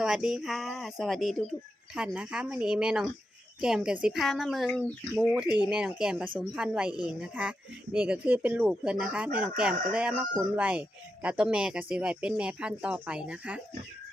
สวัสดีค่ะ สวัสดีทุกทุกๆท่านนะคะวันนี้แม่น้องแก้มกับสิพามาเมืองมูทีแม่น้องแก้มผสมพันธุ์ไว้เองนะคะ นี่ก็คือเป็นลูกเพิ่อนนะคะ แม่น้องแก้มก็เลยเอามาขุนไว้กับตัวแม่ก็สิไว้เป็นแม่พันธุ์ต่อไปนะคะ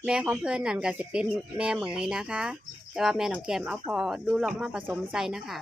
แม่ของเพิ่อนนั่นก็สิเป็นแม่เหมยนะคะ แต่ว่าแม่น้องแก้มเอาพอดูลองมาผสมใส่นะคะ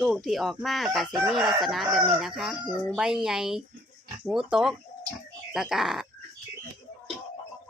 ลูกที่ออกมาก็สิมีลักษณะแบบนี้นะคะ หูใบใหญ่หูตกแล้วก็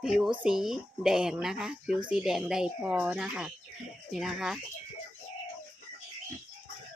ผิวสีแดงนะคะ ผิวสีแดงใดพอนะคะนี่นะคะ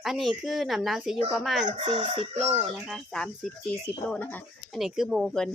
อันนี้คือน้ำหนักสิอยู่ประมาณ 40 โลนะคะ30 40 โลนะคะ อันนี้คือโมเพิ่น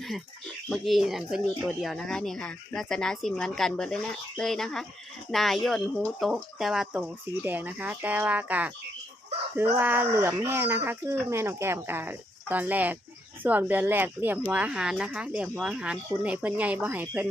เมื่อกี้นั่นเพิ่นอยู่ตัวเดียวนะคะนี่ค่ะลักษณะสิเหมือนกันเบิดเลยนะเลยนะคะ นายย่นหูตก แต่ว่าโตสีแดงนะคะ แต่ว่ากะถือว่าเหลือมแห้งนะคะ คือแม่น้องแก้มกะตอนแรก ส่วงเดือนแรกเลี้ยงหัวอาหารนะคะเลี้ยงหัวอาหารคุณให้เพิ่นใหญ่บ่ให้เพิ่น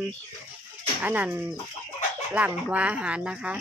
อันนั้นหลังหัวอาหารนะคะ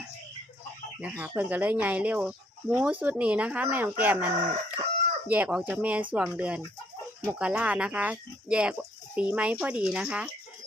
นะคะ เพิ่นก็เลยใหญ่เร็วหมูสุดนี้นะคะ แม่ของแก้มมันแยกออกจากแม่ส่วงเดือนมกรานะคะ แยกปีไม้พอดีนะคะ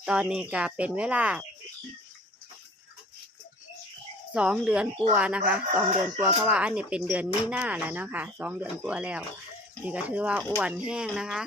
ตอนนี้ก็เป็นเวลาสองเดือนกลัวนะคะสองเดือนกลัวเพราะว่าอันนี้เป็นเดือนมีหน้าแล้วนะคะสองเดือนกลัวแล้วนี่ก็ถือว่าอ้วนแห้งนะคะ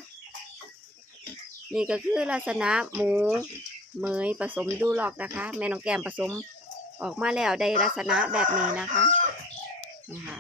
นี่ก็คือลักษณะหมูเหมยผสมดูหลอกนะคะ แม่น้องแก้มผสมออกมาแล้วได้ลักษณะแบบนี้นะคะนี่ค่ะ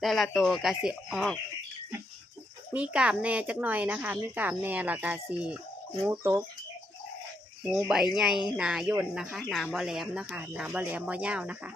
แต่ละตัวกะสิออก มีกามแน่จักหน่อยนะคะ มีกามแหน่ละกะสิหูตกหูใบใหญ่หนาย่นนะคะ หนาบ่แหลมนะคะ หนาบ่แหลมบ่ยาวนะคะ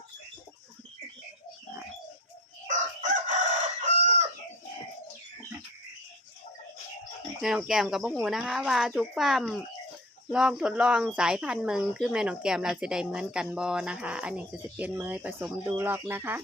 แม่น้องแก้มกับพ่อหูนะคะ ว่าทุกฟาร์มลองทดลองสายพันธุ์เมืองคือแม่น้องแก้มเราจะได้เหมือนกันบอนะคะ อันนี้คือจะเป็นเมยผสมดูลอกนะคะ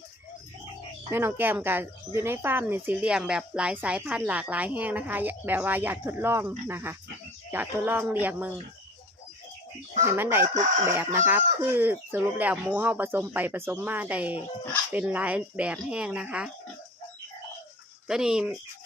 แม่น้องแก้มกับอยู่ในฟาร์มนี่สิเลี้ยงแบบหลายสายพันธุ์หลากหลายแห้งนะคะ แบบว่าอยากทดลองนะคะ อยากทดลองเลี้ยงเมืองให้มันได้ทุกแบบนะคะคือสรุปแล้วหมูเฮาผสมไปผสมมาได้เป็นหลายแบบแห้งนะคะ ตัวนี้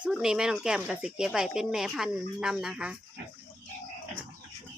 สูตรนี้แม่น้องแก้มกับสิเก็บไว้เป็นแม่พันธุ์นำนะคะ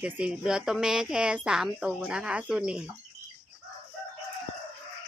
จะสิเหลือตัวแม่แค่สามตัวนะคะ สูตรนี้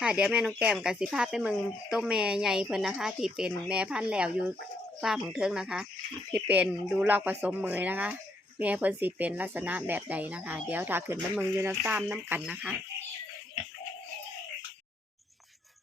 ค่ะเดี๋ยวแม่น้องแก้มกับสิพาพไปมืองตัวแม่ใหญ่เพิ่นนะคะ ที่เป็นแม่พันธุ์แล้วอยู่ฟาร์มของเทิงนะคะ ที่เป็นดูลอกผสมเมยนะคะ แม่เพิ่นสิเป็นลักษณะแบบใดนะคะ เดี๋ยวถ้าขึ้นไปมืองอยู่น้ำซ้ำน้ำกันนะคะ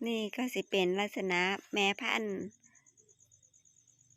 นี่ก็สิเป็นลักษณะแม่พันธุ์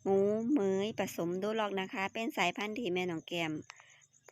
หมูเหมยผสมดูลอกนะคะ เป็นสายพันธุ์ที่แม่น้องแกม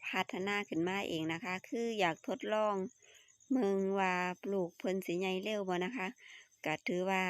พัฒนาขึ้นมาเองนะคะ คืออยากทดลองเมืองว่าปลูกเพิ่นสิใหญ่เร็วบ่นะคะก็ถือว่า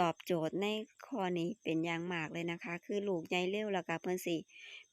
ตอบโจทย์ในข้อนี้เป็นอย่างมากเลยนะคะ คือลูกใหญ่เร็วแล้วก็เพิ่นสิ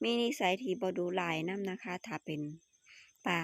มีนิสัยที่บ่ดูหลายนํนะคะ ถ้าเป็นป่า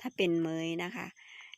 ถ้าเป็นเมยนะคะ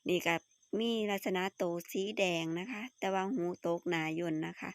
นี่ก็มีลักษณะโตสีแดงนะคะ แต่ว่าหูโตกหนายนนะคะ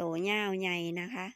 โตยาวใหญ่นะคะ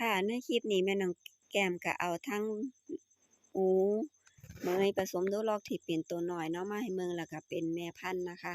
ค่ะในคลิปนี้แม่น้องแก้มก็เอาทั้งหมูเมยผสมดูลอกที่เป็นตัวหน้อยเนาะมาให้เมืองแล้วก็เป็นแม่พันธุ์นะคะ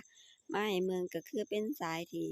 มาให้เมืองก็คือเป็นสายที่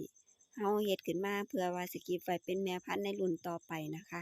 เฮาเฮ็ดขึ้นมาเพื่อว่าสก็บไว้เป็นแม่พันธุ์ในรุ่นต่อไปนะคะ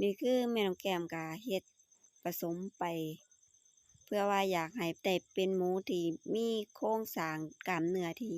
นี่คือแม่น้องแก้มก็เฮ็ดผสมไป พื่อว่าอยากให้ได้เป็นหมูที่มีโครงสร้างกล้ามเนื้อที่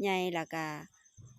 ใหญ่ล้วก็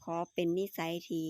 ขอเป็นนิสัยที่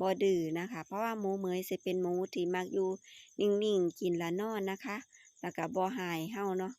บ่ดื้อนะคะ เพราะว่าหมูเหมยสิเป็นหมูที่มักอยู่นิ่งๆกินละนอนนะคะ แล้วก็บ่หายเฮาเนาะ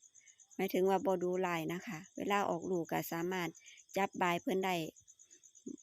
หมายถึงว่าบ่ดูลายนะคะ เวลาออกลูกก็สามารถจับบายเพิ่อนได้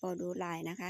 บ่ดูลายนะคะ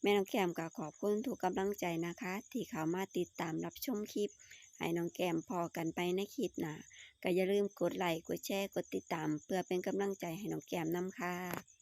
แม่น้องแก้มก็ขอบคุณทุกกำลังใจนะคะ ที่เข้ามาติดตามรับชมคลิป ให้น้องแก้มพอกันไปในคลิปหน้าก็อย่าลืมกดไลค์กดแชร์กดติดตาม เพื่อเป็นกำลังใจให้น้องแก้มนำค่ะ